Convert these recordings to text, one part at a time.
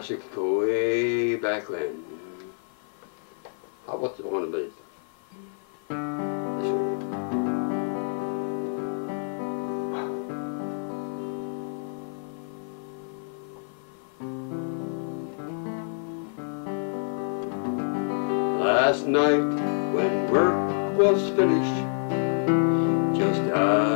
Hasek på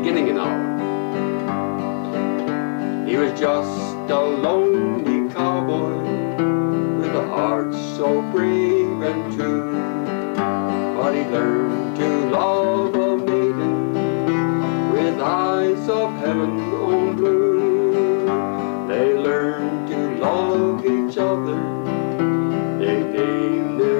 beginning and all. He was just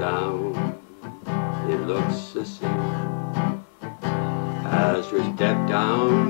down, it looks the same as we step down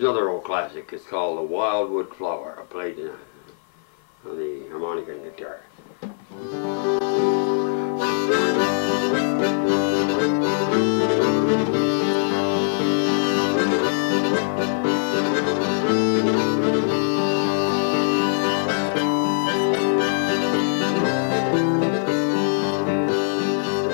Another old classic. It's called The Wildwood Flower.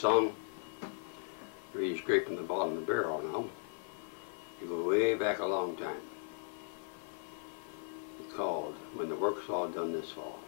sun. Really scraping the bottom of the barrel now. You go way back a long time. He called When the Work's All Done This Fall.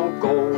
Don't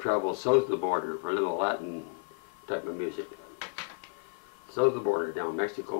travel south of the border for a little Latin type of music. South of the border, down Mexico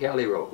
Kelly Road.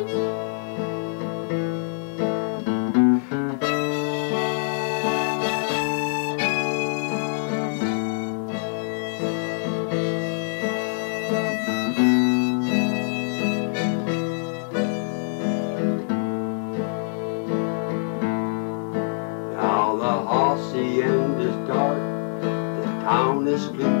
Town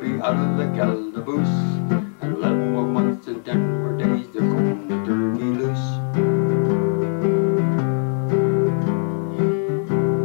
be out of the calaboose. And eleven more months and ten more days, they're going to turn me loose.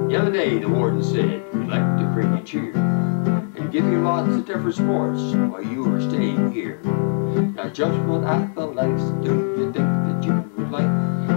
The other day, the warden said, we'd like to bring you cheer and give you lots of different sports while you are staying here. Now, just what athletics do you think that you would like?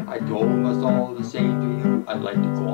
I told us all the same to you, I'd like to go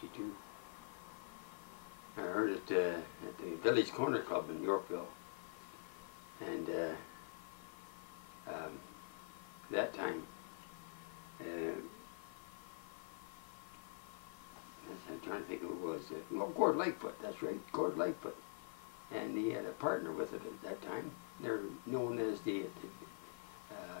with it at that time. They're known as the, the, uh,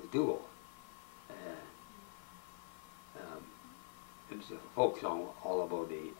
the duo. Uh, um, it was a folk song all about the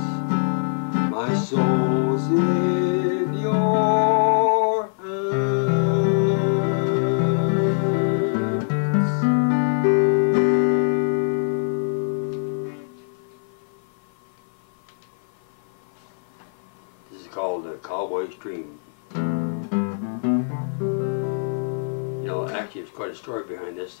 story behind this.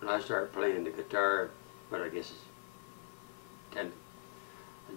When I started playing the guitar, but I guess it's 10,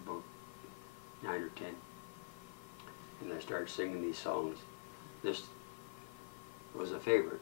about 9 or 10, and I started singing these songs. This was a favorite